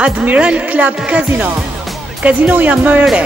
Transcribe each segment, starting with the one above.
Admiral Club Casino. Kazinoja më e re.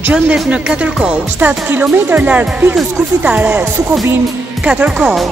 Gjendet në Katërkoll, 7 kilometër larg pikës kufitare Sukobin Katërkoll.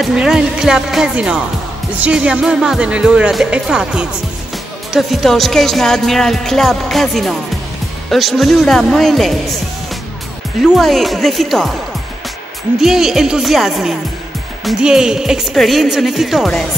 Admiral Club Casino. Zgjedhja më e madhe në lojrat e fatit. Të fitosh kesh në Admiral Club Casino. Është mënyra më e lehtë. Luaj dhe fito. Ndjej entuziazmin! Ndjej eksperiencën e fitores!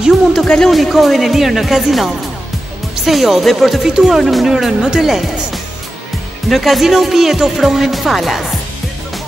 Ju mund të kaloni kohën e lirë në kazino, pse jo dhe për të fituar në mënyrën më të lehtë. Në kazino pijet ofrohen falas.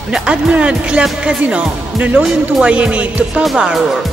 Në Admiral Club Kazino, në lojën tuaj jeni të pavarur.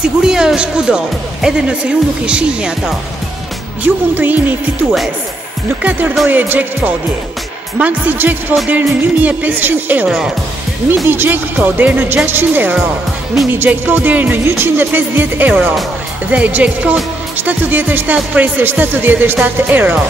Siguria është kudo, edhe nëse ju nuk i shihni ato. Ju mund të jeni fitues. Në katër lloje Jackpot-i. Maxi Jackpot deri në një mijë e pesëqind euro. Midi Jackpot deri në gjashtëqind euro. Mini Jackpot deri në njëqind e pesëdhjetë euro. Dhe Jackpot shtatëdhjetë e shtatë prej se shtatëdhjetë e shtatë euro.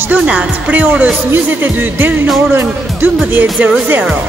Çdo natë prej orës njëzet e dy deri në orën dymbëdhjetë zero zero.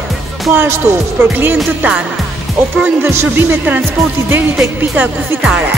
Po ashtu, për klientët tanë, ofrojmë dhe shërbime transporti deri tek pika kufitare.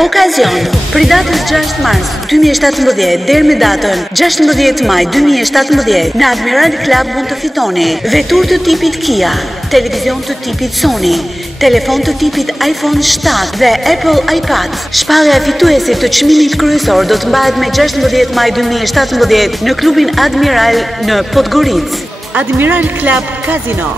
Okazion, prej datës 6 mars 2017 deri me datën 16 maj 2017 në Admiral Club mund të fitoni veturë të tipit Kia, televizion të tipit Sony, telefon të tipit iPhone 7 dhe Apple iPad. Shpallja e fituesit të çmimit kryesor do të mbahet me 16 maj 2017 në klubin Admiral në Podgoricë. Admiral Club Casino.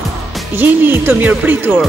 Jeni të mirëpritur.